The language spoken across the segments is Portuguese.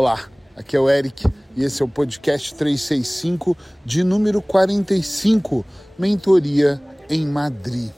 Olá, aqui é o Eric e esse é o podcast 365 de número 45, Mentoria em Madrid.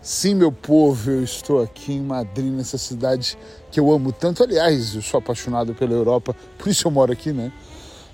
Sim, meu povo, eu estou aqui em Madrid, nessa cidade que eu amo tanto. Aliás, eu sou apaixonado pela Europa, por isso eu moro aqui, né?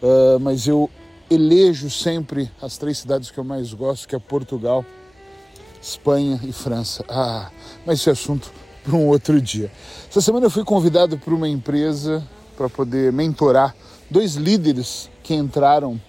Uh, mas eu elejo sempre as três cidades que eu mais gosto, que é Portugal, Espanha e França. Ah, mas esse assunto para um outro dia. Essa semana eu fui convidado por uma empresa para poder mentorar dois líderes que entraram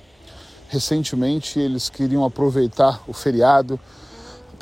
recentemente. Eles queriam aproveitar o feriado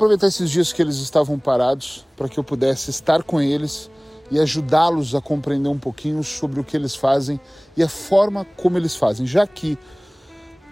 aproveitar esses dias que eles estavam parados para que eu pudesse estar com eles e ajudá-los a compreender um pouquinho sobre o que eles fazem e a forma como eles fazem, já que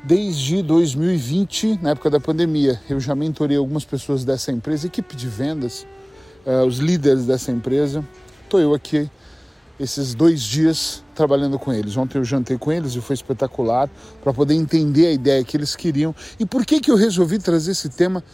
desde 2020, na época da pandemia, eu já mentorei algumas pessoas dessa empresa, equipe de vendas, uh, os líderes dessa empresa. Estou eu aqui esses dois dias trabalhando com eles. Ontem eu jantei com eles e foi espetacular para poder entender a ideia que eles queriam e por que que eu resolvi trazer esse tema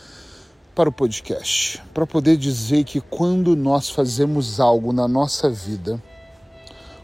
para o podcast, para poder dizer que quando nós fazemos algo na nossa vida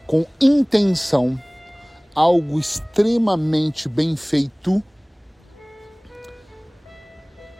com intenção, algo extremamente bem feito,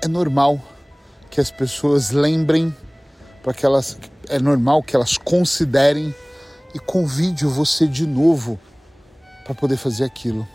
é normal que as pessoas lembrem, para que elas é normal que elas considerem e convide você de novo para poder fazer aquilo.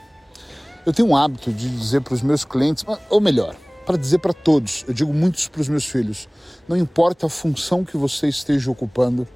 Eu tenho um hábito de dizer para os meus clientes, ou melhor, para dizer para todos, eu digo muitos para os meus filhos, não importa a função que você esteja ocupando,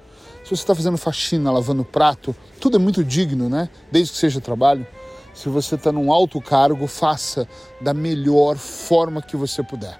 se você está fazendo faxina, lavando prato, tudo é muito digno, né? Desde que seja trabalho. Se você está num alto cargo, faça da melhor forma que você puder.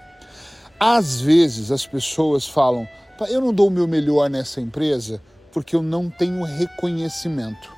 Às vezes as pessoas falam, eu não dou o meu melhor nessa empresa porque eu não tenho reconhecimento.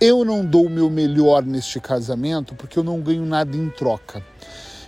Eu não dou o meu melhor neste casamento porque eu não ganho nada em troca.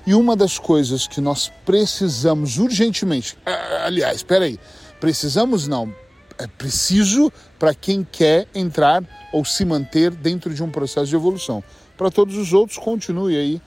E uma das coisas que nós precisamos urgentemente, aliás, espera aí, precisamos não, é preciso para quem quer entrar ou se manter dentro de um processo de evolução. Para todos os outros, continue aí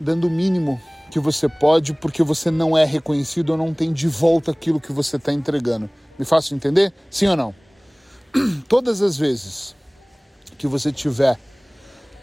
dando o mínimo que você pode, porque você não é reconhecido ou não tem de volta aquilo que você está entregando. Me faço entender? Sim ou não? Todas as vezes que você tiver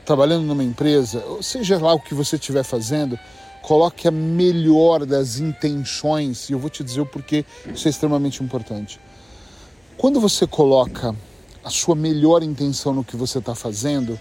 trabalhando numa empresa, seja lá o que você estiver fazendo, coloque a melhor das intenções, e eu vou te dizer o porquê isso é extremamente importante. Quando você coloca a sua melhor intenção no que você está fazendo,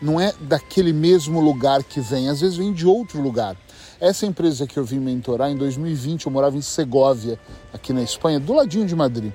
não é daquele mesmo lugar que vem, às vezes vem de outro lugar. Essa empresa que eu vim mentorar em 2020, eu morava em Segóvia, aqui na Espanha, do ladinho de Madrid.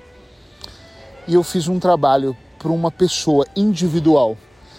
E eu fiz um trabalho para uma pessoa individual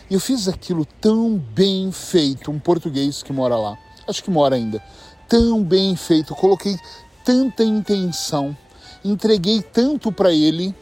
e eu fiz aquilo tão bem feito, um português que mora lá, acho que mora ainda, tão bem feito, coloquei tanta intenção, entreguei tanto para ele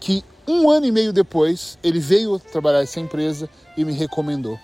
que um ano e meio depois ele veio trabalhar essa empresa e me recomendou.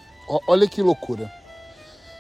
Olha que loucura.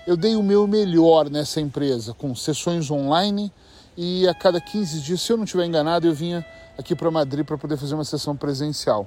Eu dei o meu melhor nessa empresa, com sessões online e a cada 15 dias, se eu não estiver enganado, eu vinha aqui para Madrid para poder fazer uma sessão presencial.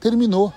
Terminou.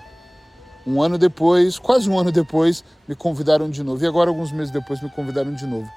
Um ano depois, quase um ano depois, me convidaram de novo. E agora, alguns meses depois, me convidaram de novo.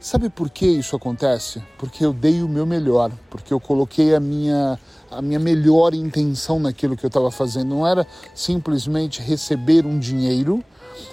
Sabe por que isso acontece? Porque eu dei o meu melhor, porque eu coloquei a minha, a minha melhor intenção naquilo que eu estava fazendo. Não era simplesmente receber um dinheiro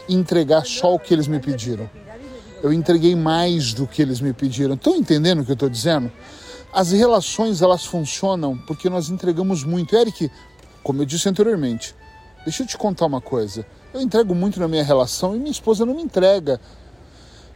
e entregar só o que eles me pediram. Eu entreguei mais do que eles me pediram. Estão entendendo o que eu estou dizendo? As relações elas funcionam porque nós entregamos muito. Eric, como eu disse anteriormente, Deixa eu te contar uma coisa. Eu entrego muito na minha relação e minha esposa não me entrega.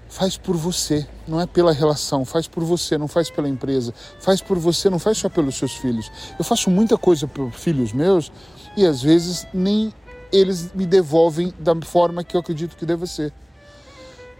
Faz por você, não é pela relação, faz por você, não faz pela empresa, faz por você, não faz só pelos seus filhos. Eu faço muita coisa para filhos meus e às vezes nem eles me devolvem da forma que eu acredito que deve ser.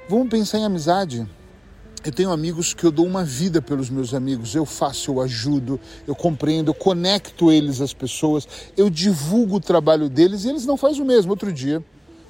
Vamos pensar em amizade. Eu tenho amigos que eu dou uma vida pelos meus amigos. Eu faço, eu ajudo, eu compreendo, eu conecto eles às pessoas, eu divulgo o trabalho deles e eles não fazem o mesmo. Outro dia,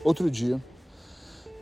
outro dia,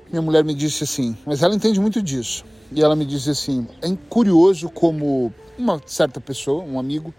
minha mulher me disse assim, mas ela entende muito disso. E ela me disse assim: é curioso como uma certa pessoa, um amigo,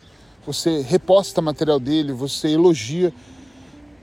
você reposta material dele, você elogia,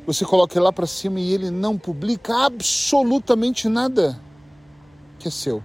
você coloca ele lá para cima e ele não publica absolutamente nada que é seu.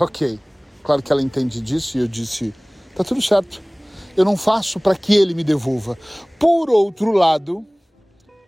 Ok, Claro que ela entende disso e eu disse: tá tudo certo. Eu não faço para que ele me devolva. Por outro lado,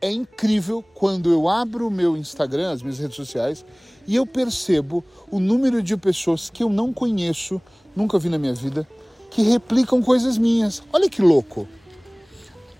é incrível quando eu abro o meu Instagram, as minhas redes sociais, e eu percebo o número de pessoas que eu não conheço, nunca vi na minha vida, que replicam coisas minhas. Olha que louco!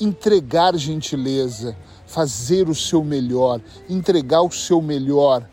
Entregar gentileza, fazer o seu melhor, entregar o seu melhor.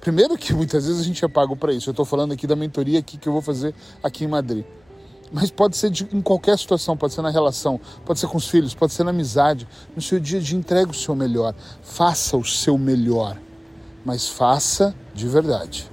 Primeiro que muitas vezes a gente é pago para isso. Eu estou falando aqui da mentoria aqui que eu vou fazer aqui em Madrid. Mas pode ser de, em qualquer situação, pode ser na relação, pode ser com os filhos, pode ser na amizade. No seu dia de entrega o seu melhor. Faça o seu melhor, mas faça de verdade.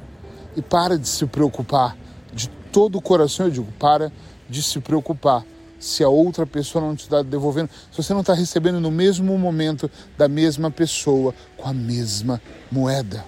E para de se preocupar de todo o coração, eu digo, para de se preocupar se a outra pessoa não te está devolvendo, se você não está recebendo no mesmo momento da mesma pessoa com a mesma moeda.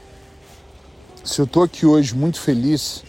Se eu estou aqui hoje muito feliz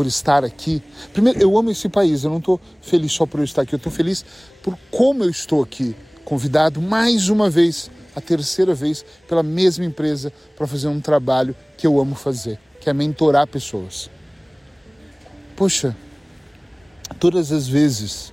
por estar aqui, primeiro eu amo esse país, eu não estou feliz só por eu estar aqui, eu estou feliz por como eu estou aqui, convidado mais uma vez, a terceira vez, pela mesma empresa para fazer um trabalho que eu amo fazer, que é mentorar pessoas. Poxa, todas as vezes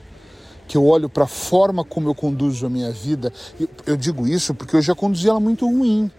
que eu olho para a forma como eu conduzo a minha vida, eu, eu digo isso porque eu já conduzi ela muito ruim.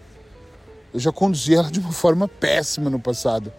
Eu já conduzi ela de uma forma péssima no passado.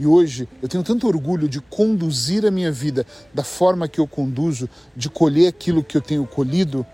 E hoje eu tenho tanto orgulho de conduzir a minha vida da forma que eu conduzo, de colher aquilo que eu tenho colhido.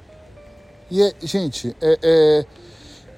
E é, gente, é, é,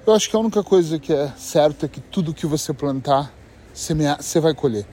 eu acho que a única coisa que é certa é que tudo que você plantar, semear, você vai colher.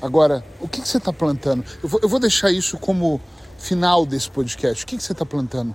Agora, o que, que você está plantando? Eu vou, eu vou deixar isso como final desse podcast. O que, que você está plantando?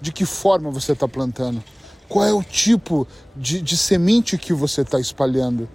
De que forma você está plantando? Qual é o tipo de, de semente que você está espalhando?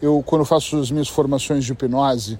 Eu, quando faço as minhas formações de hipnose,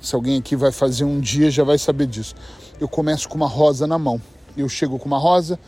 se alguém aqui vai fazer um dia já vai saber disso. Eu começo com uma rosa na mão. Eu chego com uma rosa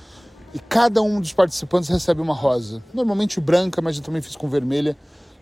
e cada um dos participantes recebe uma rosa. Normalmente branca, mas eu também fiz com vermelha.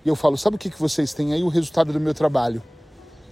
E eu falo: sabe o que, que vocês têm aí? O resultado do meu trabalho.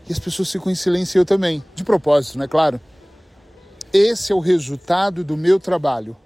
E as pessoas ficam em silêncio eu também. De propósito, não é claro? Esse é o resultado do meu trabalho.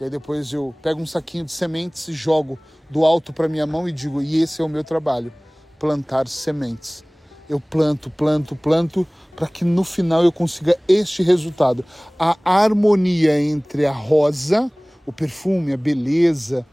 E aí depois eu pego um saquinho de sementes e jogo do alto para minha mão e digo: e esse é o meu trabalho, plantar sementes. Eu planto, planto, planto para que no final eu consiga este resultado. A harmonia entre a rosa, o perfume, a beleza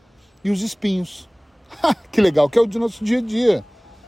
e os espinhos. que legal, que é o do nosso dia a dia.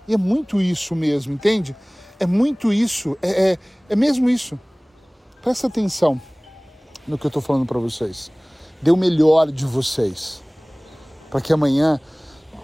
E é muito isso mesmo, entende? É muito isso, é, é, é mesmo isso. Presta atenção no que eu estou falando para vocês. Dê o melhor de vocês, para que amanhã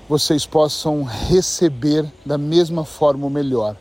vocês possam receber da mesma forma o melhor.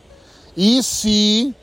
E se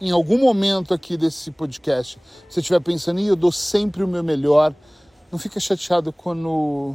em algum momento aqui desse podcast você estiver pensando, e eu dou sempre o meu melhor, não fica chateado quando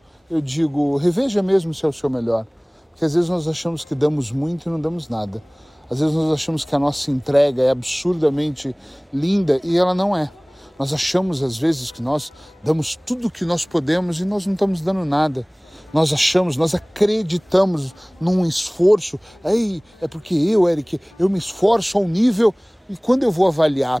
eu digo, reveja mesmo se é o seu melhor. Porque às vezes nós achamos que damos muito e não damos nada. Às vezes nós achamos que a nossa entrega é absurdamente linda e ela não é. Nós achamos às vezes que nós damos tudo o que nós podemos e nós não estamos dando nada. Nós achamos, nós acreditamos num esforço. Aí é porque eu, Eric, eu me esforço a um nível e quando eu vou avaliar a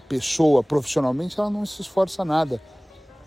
pessoa profissionalmente, ela não se esforça nada.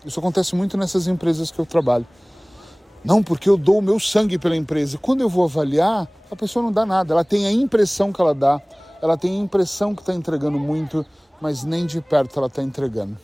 Isso acontece muito nessas empresas que eu trabalho. Não, porque eu dou o meu sangue pela empresa. Quando eu vou avaliar, a pessoa não dá nada. Ela tem a impressão que ela dá, ela tem a impressão que está entregando muito, mas nem de perto ela está entregando.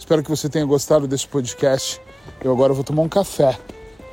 Espero que você tenha gostado desse podcast. Eu agora vou tomar um café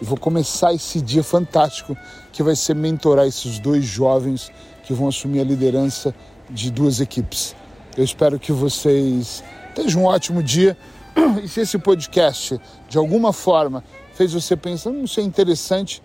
e vou começar esse dia fantástico que vai ser mentorar esses dois jovens que vão assumir a liderança de duas equipes. Eu espero que vocês tenham um ótimo dia. E se esse podcast, de alguma forma, fez você pensar, não sei, interessante,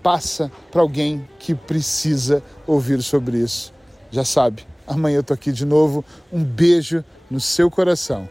passa para alguém que precisa ouvir sobre isso. Já sabe, amanhã eu tô aqui de novo. Um beijo no seu coração.